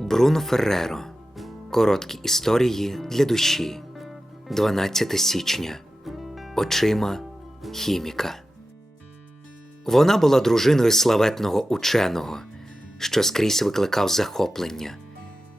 Бруно Ферреро. Короткі історії для душі. 12 січня. Очима хіміка. Вона була дружиною славетного ученого, що скрізь викликав захоплення,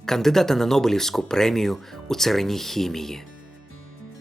кандидата на Нобелівську премію у царині хімії.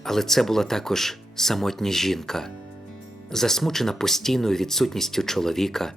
Але це була також самотня жінка, засмучена постійною відсутністю чоловіка,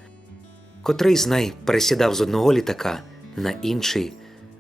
котрий з неї пересідав з одного літака на інший,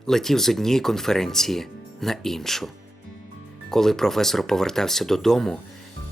летів з однієї конференції на іншу. Коли професор повертався додому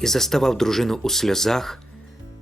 і заставав дружину у сльозах,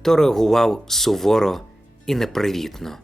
то реагував суворо і непривітно.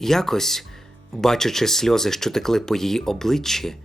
Якось, бачачи сльози, що текли по її обличчі,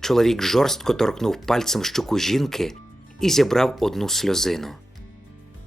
чоловік жорстко торкнув пальцем щуку жінки і зібрав одну сльозину.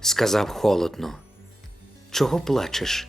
Сказав холодно: Чого плачеш?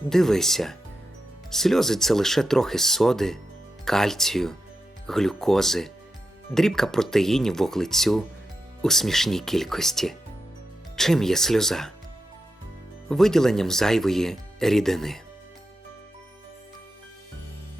Дивися, сльози це лише трохи соди, кальцію, глюкози, дрібка протеїнів вуглецю у смішній кількості. Чим є сльоза? Виділенням зайвої рідини.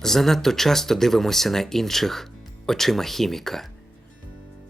Занадто часто дивимося на інших очима хіміка.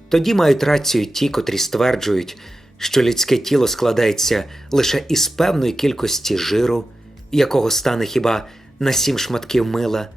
Тоді мають рацію ті, котрі стверджують, що людське тіло складається лише із певної кількості жиру, якого стане хіба на сім шматків мила,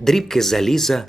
дрібки заліза,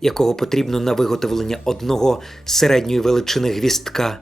якого потрібно на виготовлення одного середньої величини гвістка,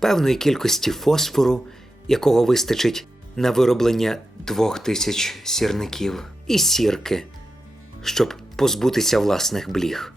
певної кількості фосфору, якого вистачить на вироблення двох тисяч сірників, і сірки, щоб позбутися власних бліг.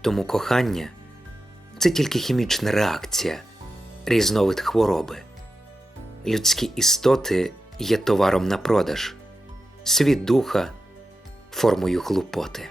Тому кохання це тільки хімічна реакція, різновид хвороби. Людські істоти є товаром на продаж, світ духа формою глупоти.